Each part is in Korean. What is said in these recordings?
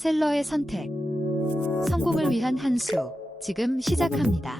셀러의 선택. 성공을 위한 한 수. 지금 시작합니다.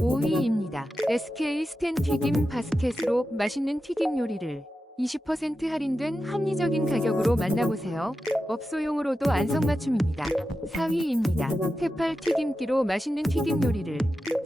5위입니다. SK 스텐 튀김 바스켓으로 맛있는 튀김 요리를 20% 할인된 합리적인 가격으로 만나보세요. 업소용으로도 안성맞춤입니다. 4위입니다. 테팔 튀김기로 맛있는 튀김 요리를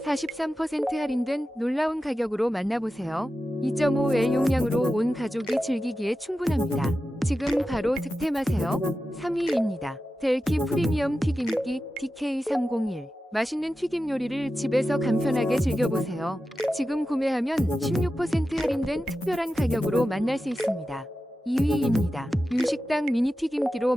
43% 할인된 놀라운 가격으로 만나보세요. 2.5L 용량으로 온 가족이 즐기기에 충분합니다. 지금 바로 득템하세요. 3위입니다. 델키 프리미엄 튀김기 DK301 맛있는 튀김 요리를 집에서 간편하게 즐겨보세요. 지금 구매하면 16% 할인된 특별한 가격으로 만날 수 있습니다. 2위입니다. 윤식당 미니 튀김기로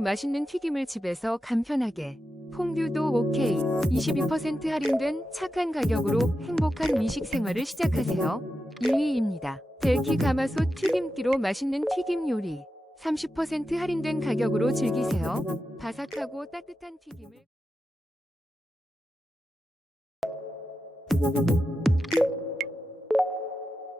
맛있는 튀김을 집에서 간편하게. 퐁듀도 오케이. 22% 할인된 착한 가격으로 행복한 미식 생활을 시작하세요. 1위입니다. 델키 가마솥 튀김기로 맛있는 튀김 요리. 30% 할인된 가격으로 즐기세요. 바삭하고 따뜻한 튀김을